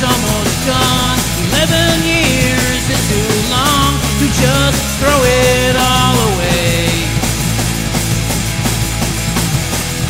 year's almost gone. Eleven years is too long to just throw it all away.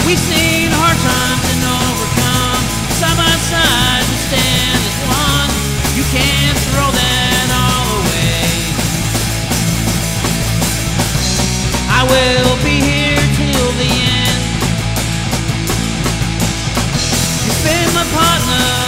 We've seen hard times and overcome. Side by side, we stand as one. You can't throw that all away. I will be here till the end. You've been my partner,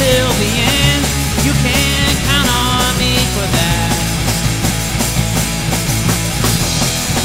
till the end. You can count on me for that.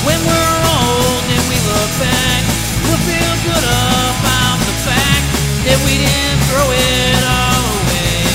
When we're old and we look back, we'll feel good about the fact that we didn't throw it all away.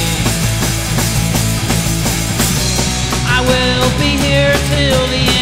I will be here till the end.